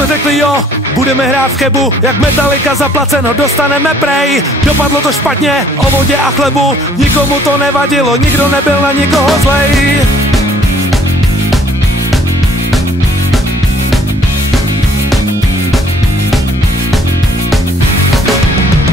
řekli jo, budeme hrát v chebu, jak Metallica zaplaceno, dostaneme prej. Dopadlo to špatně, o vodě a chlebu, nikomu to nevadilo, nikdo nebyl na nikoho zlej.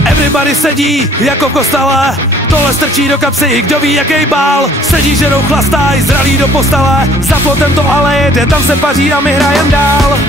Everybody sedí jako kostele Tohle strčí do kapsy, kdo ví jaký bál Sedí, žerou chlastaj, zralí do postele Za plotem to ale jede, tam se paří a my hrajem dál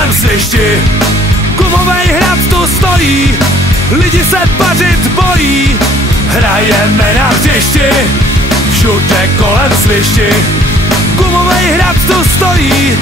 kolem svišti Gumovej hrad tu stojí, lidi se pařit bojí. Hrajeme na hřišti, všude kolem svišti Gumovej hrad tu stojí,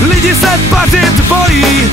lidi se pařit bojí.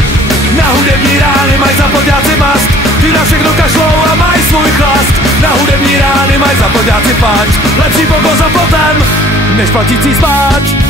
Na hudební rány mají zapodáci mast. Ty na všechno kašlou a mají svůj chlast. Na hudební rány mají zapodáci páč. Lepší poko za plotem, než platící spáč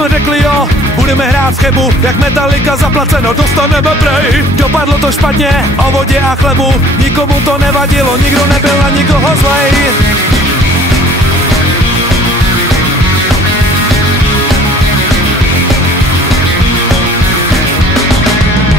jsme řekli jo, budeme hrát chebu, jak Metallica zaplaceno, dostaneme prej. Dopadlo to špatně, o vodě a chlebu, nikomu to nevadilo, nikdo nebyl na nikoho zlej.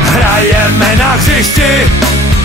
Hrajeme na hřišti,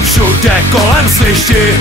všude kolem svišti.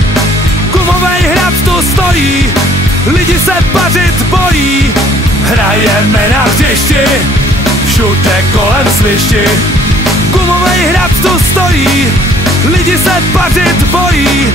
Gumovej hrad tu stojí, lidi se pařit bojí. Hrajeme na hřišti, všude kolem svišti. Gumovej hrad tu stojí, lidi se pařit bojí.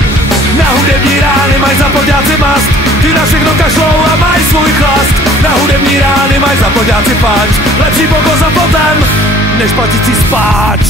Na hudební rány mají zapodáci mast, ty na všechno kašlou a mají svůj chlast. Na hudební rány mají zapodáci páč, lepší poko za plotem, než platící spáč.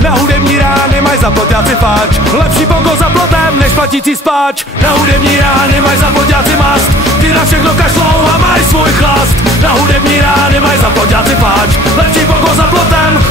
Na hudební rány mají zapodáci páč Lepší bongo za plotem, než platící spáč. Na hudební rány mají zapodáci mast. Ty na všechno kašlou a mají svůj chlast. Na hudební rány mají zapodáci páč Lepší bongo za plotem,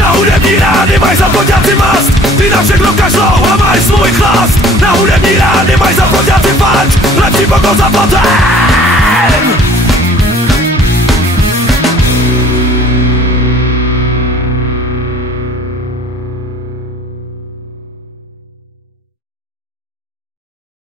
na hudební rány mají zapodáci mast. Ty na všechno kašlou a mají svůj chlast. Na hudební rány mají zapodáci páč Lepší bongo za plotem